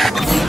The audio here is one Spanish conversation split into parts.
Yeah.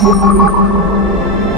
¡Cuid, cuidado!